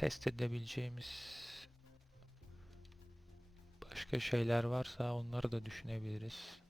test edebileceğimiz başka şeyler varsa onları da düşünebiliriz.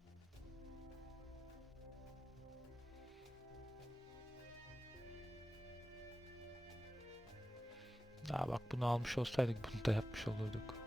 Aa bak bunu almış olsaydık bunu da yapmış olurduk.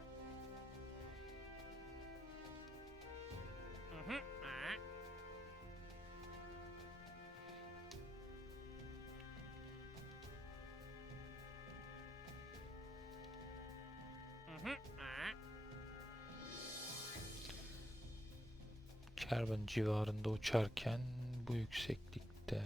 Kervan civarında uçarken bu yükseklikte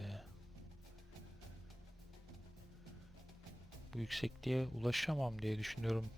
bu yüksekliğe ulaşamam diye düşünüyorum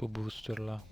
bu boosterla.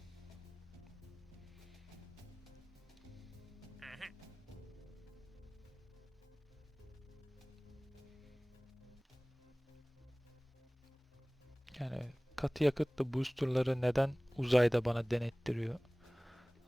Yani katı yakıtlı boosterları neden uzayda bana denettiriyor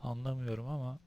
anlamıyorum ama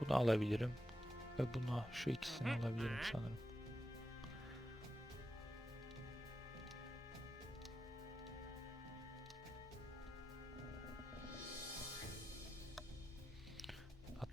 Bunu alabilirim. Ve buna şu ikisini alabilirim sanırım.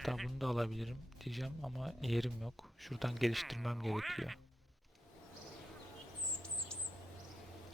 Hatta bunu da alabilirim diyeceğim ama yerim yok. Şuradan geliştirmem gerekiyor.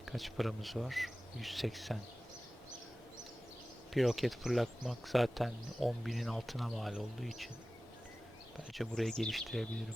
Kaç paramız var? 180. Bir roket fırlatmak zaten 10.000'in altına mal olduğu için bence burayı geliştirebilirim.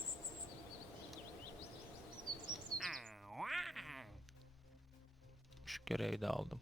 Şu görevi de aldım.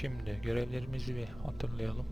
Şimdi görevlerimizi bir hatırlayalım.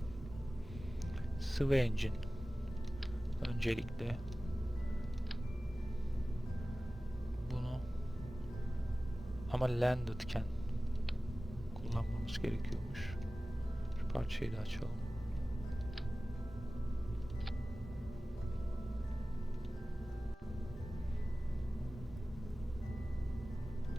Sıvı engine. Öncelikle bunu ama landedken kullanmamız gerekiyormuş. Şu parçayı da açalım.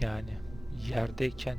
Yani yerdeyken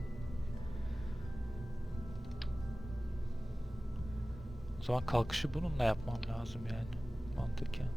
o zaman kalkışı bununla yapmam lazım yani mantıken.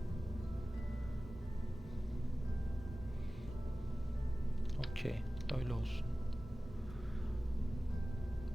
Okey, öyle olsun.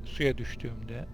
Suya düştüğümde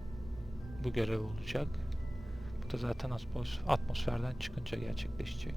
bu görev olacak. Bu da zaten atmos atmosferden çıkınca gerçekleşecek.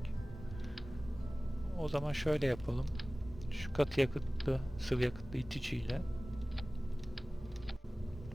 O zaman şöyle yapalım. Şu katı yakıtlı, sıvı yakıtlı iticiyle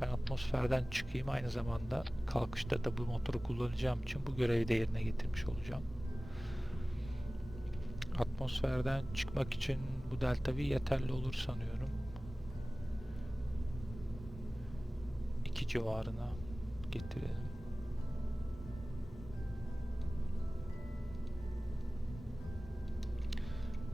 ben atmosferden çıkayım. Aynı zamanda kalkışta da bu motoru kullanacağım için bu görevi de yerine getirmiş olacağım. Atmosferden çıkmak için bu delta V yeterli olur sanıyorum. 2 civarına getirelim.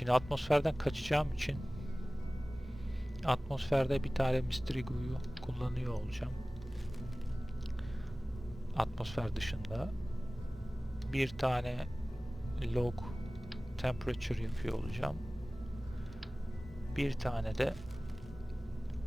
Şimdi atmosferden kaçacağım için atmosferde bir tane Mystery Glue'yu kullanıyor olacağım. Atmosfer dışında bir tane log temperature yapıyor olacağım. Bir tane de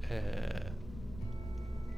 eee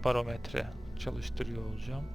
barometre çalıştırıyor olacağım.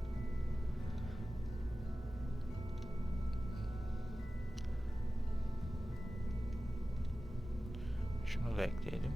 Da ekleyelim.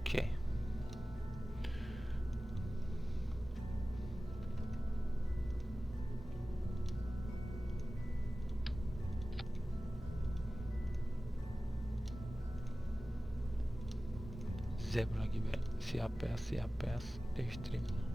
Okey. Zebra gibi siyah beyaz siyah beyaz değiştireyim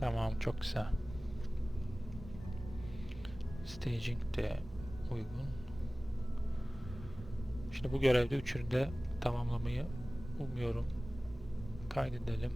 Tamam çok güzel. Staging de uygun. Şimdi bu görevde üçünü de tamamlamayı umuyorum. Kaydedelim.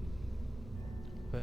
Ve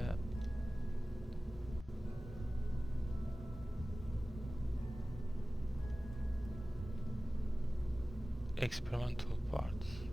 experimental parts.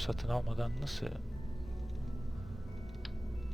Satın almadan nasıl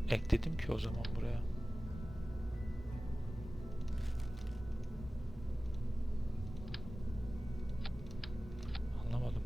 ekledim ki o zaman buraya? Anlamadım.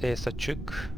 SAS açık.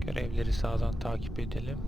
Görevleri sağdan takip edelim.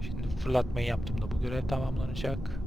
Şimdi fırlatmayı yaptığımda bu görev tamamlanacak.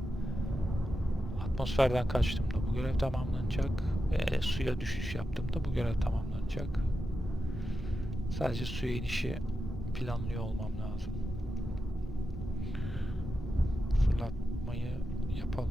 Atmosferden kaçtığımda bu görev tamamlanacak. Ve suya düşüş yaptığımda bu görev tamamlanacak. Sadece suya inişi planlıyor olmam lazım. Fırlatmayı yapalım.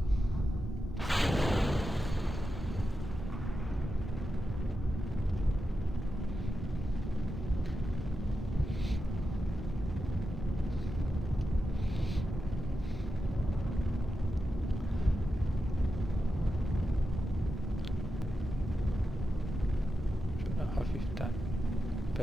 Şöyle hafiften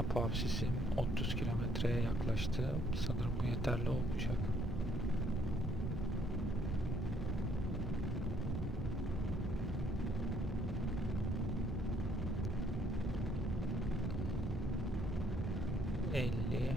Apavsisim 30 kilometreye yaklaştı. Sanırım bu yeterli olmayacak. Elli.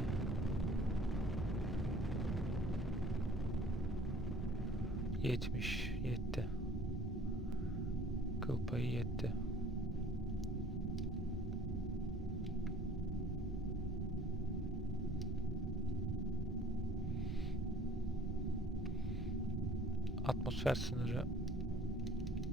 Yetmiş. Yetti. Kıl payı yetti. Atmosfer sınırı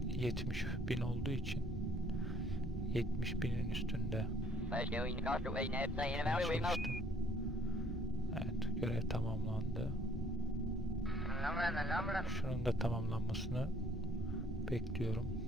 70 bin olduğu için 70 binin üstünde çalıştım. Evet görev tamamlandı. Şunun da tamamlanmasını bekliyorum.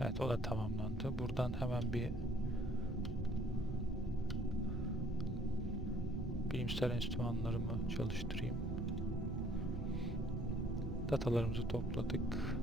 Evet o da tamamlandı. Buradan hemen bir bilimsel enstrümanlarımı çalıştırayım. Datalarımızı topladık.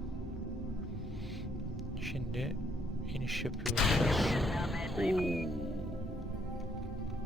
Şimdi iniş yapıyoruz.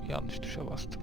Yanlış tuşa bastım.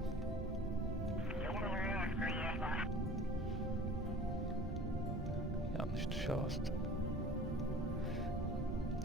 Yanlış tuşa bastım.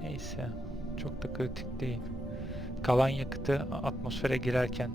Neyse. Çok da kritik değil. Kalan yakıtı atmosfere girerken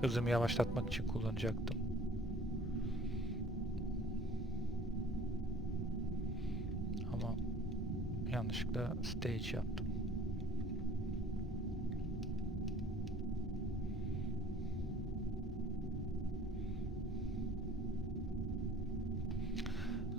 hızımı yavaşlatmak için kullanacaktım. Ama yanlışlıkla stage yaptım.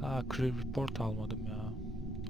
Aa, crew report almadım ya.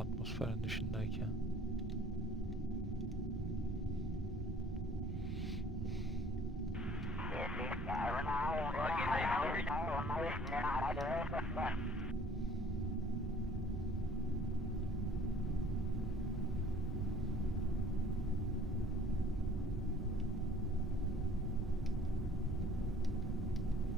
Atmosferin dışındayken.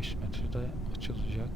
2500 metrede açılacak.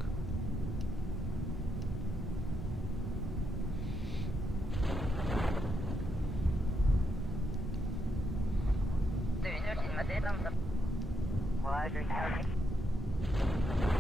Evet.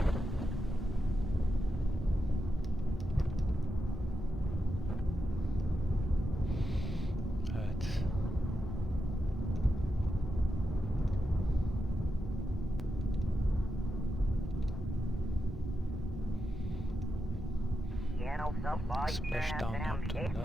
Splashdown yaptığında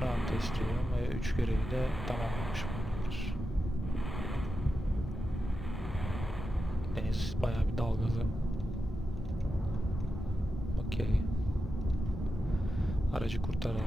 Round test diyorum ve 3 görevi de tamamlamış bulunuyoruz. Deniz bayağı bir dalgalı. Okey. Aracı kurtaralım.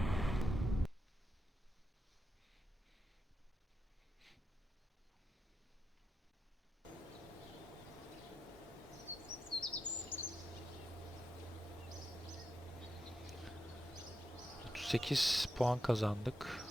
...38 puan kazandık.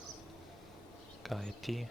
Gayet iyi.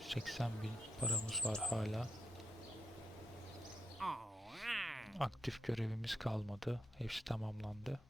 ...80 bin paramız var hala. Aktif görevimiz kalmadı. Hepsi tamamlandı.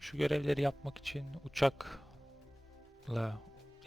Şu görevleri yapmak için uçakla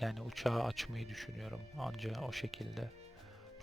yani uçağı açmayı düşünüyorum. Anca o şekilde.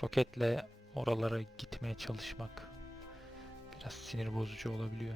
Roketle oralara gitmeye çalışmak biraz sinir bozucu olabiliyor.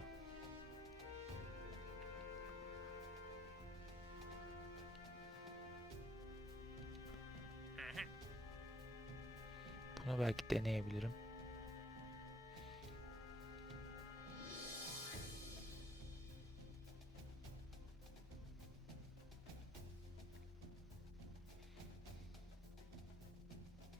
Bunu belki deneyebilirim.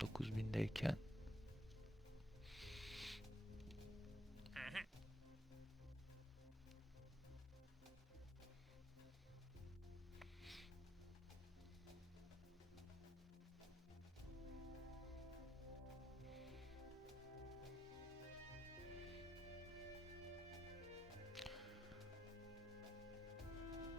9000'deyken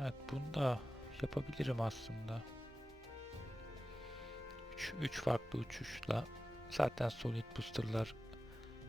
Evet bunu da yapabilirim aslında. 3 farklı uçuşla zaten Solid Booster'lar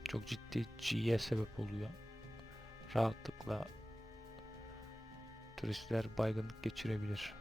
çok ciddi G'ye sebep oluyor. Rahatlıkla turistler baygınlık geçirebilir.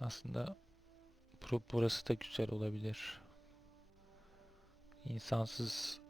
Aslında Bur- burası da güzel olabilir. İnsansız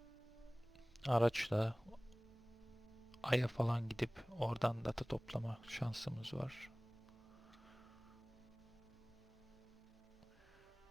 araçla Ay'a falan gidip oradan data toplama şansımız var.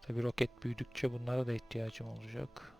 Tabi roket büyüdükçe bunlara da ihtiyacım olacak.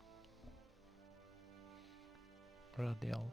Radial.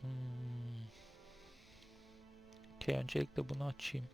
Hmm. Okey, öncelikle bunu açayım.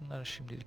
Bunlara şimdilik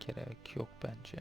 gerek yok bence.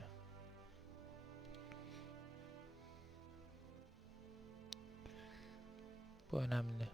Bu önemli.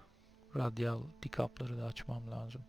Radyal dikapları da açmam lazım.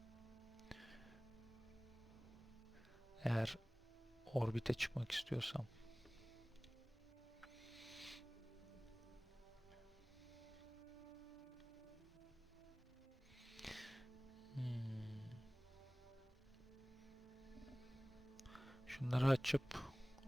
Eğer orbite çıkmak istiyorsam. Şunları açıp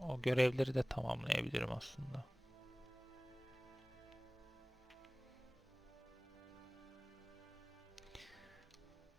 o görevleri de tamamlayabilirim aslında.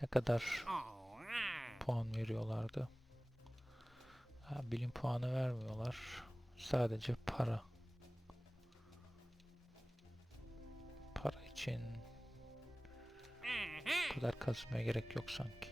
Ne kadar puan veriyorlardı? Ha, bilim puanı vermiyorlar. Sadece para. Para için bu kadar kasmaya gerek yok sanki.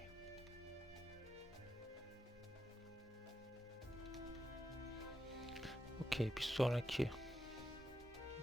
Okey bir sonraki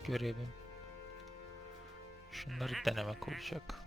görevim şunları denemek olacak.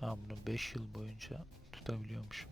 Ha bunu 5 yıl boyunca tutabiliyormuşum.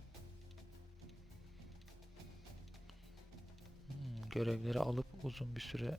Hmm, görevleri alıp uzun bir süre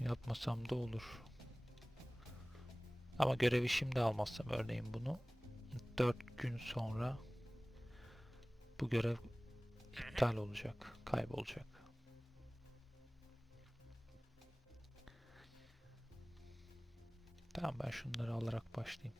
yapmasam da olur. Ama görevi şimdi almazsam örneğin bunu 4 gün sonra bu görev iptal olacak, kaybolacak. Tamam ben şunları alarak başlayayım.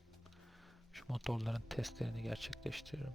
Şu motorların testlerini gerçekleştiririm.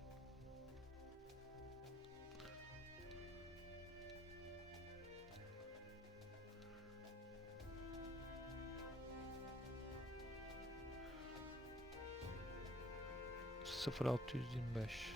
Sıfır altı yüz yirmi beş.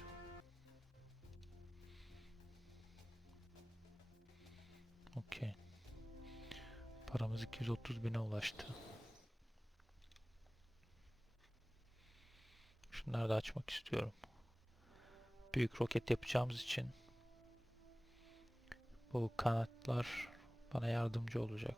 Okey. Paramız 230 bine ulaştı. Şunları da açmak istiyorum. Büyük roket yapacağımız için bu kanatlar bana yardımcı olacak.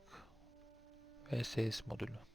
VSS modülü.